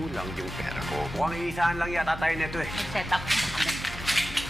kulang yung pera ko. Mukhang iisahan lang yata tayo nito eh. Set up.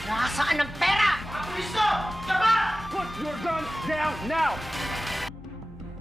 Nasaan ang pera? Put your gun down now!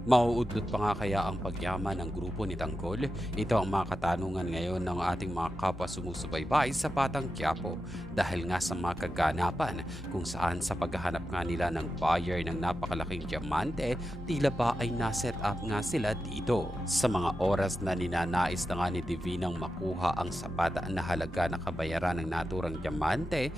Mauudlot pa nga kaya ang pagyaman ng grupo ni Tanggol? Ito ang mga katanungan ngayon ng ating mga kapwa sumusubaybay sa Batang Quiapo dahil nga sa mga kaganapan kung saan sa paghahanap nga nila ng buyer ng napakalaking diamante, tila ba ay naset up nga sila dito. Sa mga oras na ninanais na nga ni Divinang makuha ang sapat na halaga na kabayaran ng naturang diamante,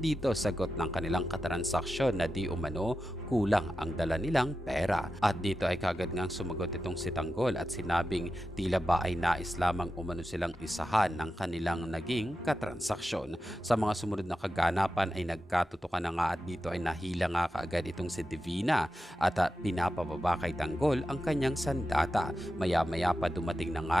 dito sagot ng kanilang katransaksyon na di umano kulang ang dala nilang pera. At dito ay kagad ngang sumagot itong si Tanggol at sinabing tila ba ay nais lamang umano silang isahan ng kanilang naging katransaksyon. Sa mga sumunod na kaganapan ay nagkatutukan na nga at dito ay nahila nga kaagad itong si Divina at ah, pinapababa kay Tanggol ang kanyang sandata. Maya-maya pa dumating na nga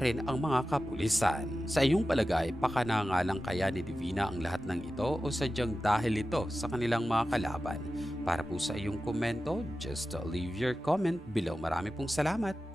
rin ang mga kapulisan. Sa iyong palagay, pakanangalang kaya ni Divina ang lahat ng ito o sadyang dahil ito sa kanilang mga kalaban? Para po sa iyong komento, just leave your comment below. Marami pong salamat.